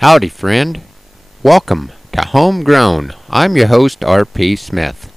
Howdy, friend. Welcome to Homegrown. I'm your host, R.P. Smith.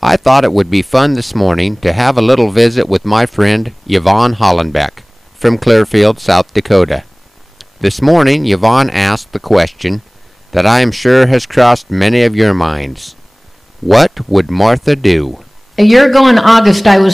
I thought it would be fun this morning to have a little visit with my friend Yvonne Hollenbeck from Clearfield, South Dakota. This morning, Yvonne asked the question that I am sure has crossed many of your minds. What would Martha do? A year ago in August, I was